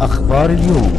أخبار اليوم.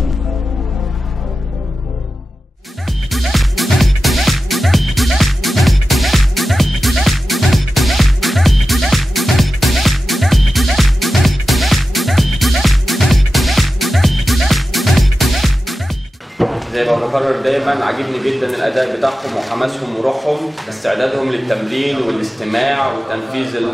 زي ما بكرر دايما عاجبني جدا الأداء بتاعهم وحماسهم وروحهم استعدادهم للتمرين والاستماع وتنفيذ ال...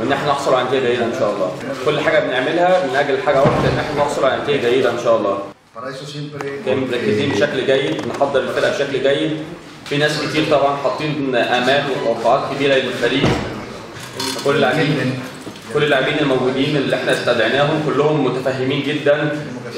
وإن إحنا نحصل على نتيجه جيده إن شاء الله. كل حاجة بنعملها من أجل حاجة واحدة إن إحنا نحصل على نتيجه جيده إن شاء الله. كان مركزين بشكل جيد نحضر الفرقة بشكل جيد. في ناس كتير طبعا حاطين آمال وتوقعات كبيرة للفريق. كل اللاعبين كل اللاعبين الموجودين اللي إحنا استدعيناهم كلهم متفهمين جدا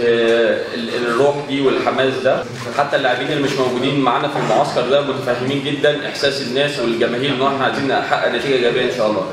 آه، ال- الروح دي والحماس ده. حتى اللاعبين اللي مش موجودين معانا في المعسكر ده متفهمين جدا إحساس الناس والجماهير إن إحنا عايزين نحقق نتيجة إيجابية إن شاء الله.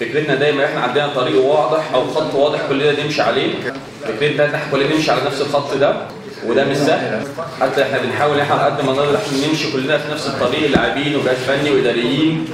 فكرتنا دايما إحنا عندنا طريق واضح أو خط واضح كلنا نمشي عليه. فكرتنا إحنا كلنا نمشي على نفس الخط ده. وده مش سهل. حتى إحنا بنحاول إحنا على قد ما نقدر إحنا نمشي كلنا في نفس الطريق اللاعبين وجهاز فني وإداريين.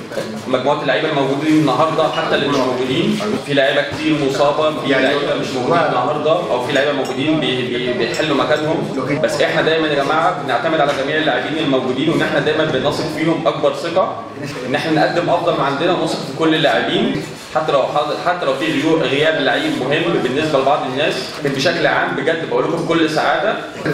مجموعة اللعيبة الموجودين النهارده حتى اللي مش موجودين. في لعيبة كتير مصابة في لعيبة مش موجودين النهارده أو في لعيبة موجودين بي- بي- بيحلوا مكانهم. بس إحنا دايما يا جماعة بنعتمد على جميع اللاعبين الموجودين وإن إحنا دايما بنثق فيهم أكبر ثقة. إن إحنا نقدم أفضل ما عندنا ونثق في كل اللاعبين. حتى لو حتى لو في غياب لعيب مهم بالنسبة لبعض الناس بشكل عام بجد بقول لكم بكل سعادة.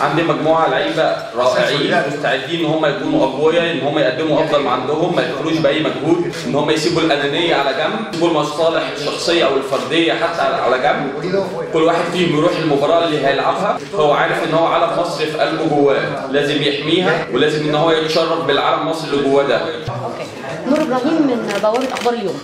عندي مجموعة لعيبة رائعين مستعدين إن هم يكونوا أقوياء إن هم يقدموا أفضل ما عندهم ما يدخلوش بأي مجهود إن هم يسيبوا الأنانية على جنب يسيبوا المصالح الشخصيه أو الفردية حتى على على جنب. كل واحد فيهم يروح المباراه اللي هيلعبها. هو عارف إن هو علم مصر في قلبه جواه. لازم يحميها ولازم إن هو يتشرف بالعلم مصر اللي جواه ده. أوكي. نور إبراهيم من بوابه أخبار اليوم.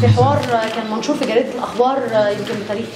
في حوار كان منشور في جريدة الأخبار يمكن بتاريخ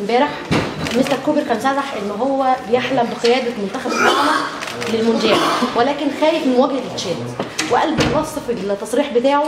امبارح. مستر كوبر كان صرح إن هو بيحلم بقيادة منتخب القمه للمونديال ولكن خايف من مواجهه تشاد وقال بالنص في التصريح بتاعه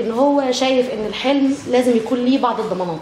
إن هو شايف إن الحلم لازم يكون ليه بعض الضمانات.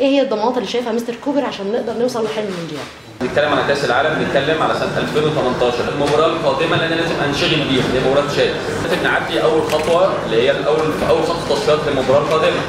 إيه هي الضمانات اللي شايفها مستر كوبر عشان نقدر نوصل لحلم المونديال؟ بنتكلم على كأس العالم بنتكلم على سنة 2018 المباراة القادمة اللي أنا لازم أنشغل بيها هي مباراة تشاد لازم نعدي أول خطوة اللي هي الأول أول خطوه تصفيات للمباراه القادمة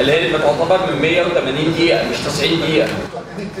اللي هي بتعتبر من 180 دقيقة مش 90 دقيقة.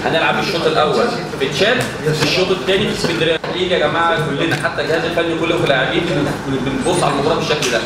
هنلعب الشوط الأول في تشاد الشوط الثاني في اسكندرية. تحليل يا جماعة كلنا حتى الجهاز الفني كله في اللاعبين بنبص على المباراة بالشكل ده.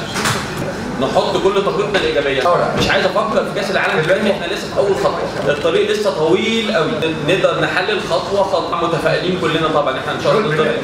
نحط كل طاقتنا الإيجابية. مش عايز أفكر في كأس العالم دلوقتي إحنا لسه في أول خطوة. الطريق لسه طويل قوي نقدر نحلل خطوة خطوه متفائلين كلنا طبعا. إحنا إن شاء الله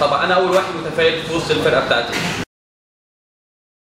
طبعا أنا أول واحد متفائل في وسط الفرقة بتاعتي.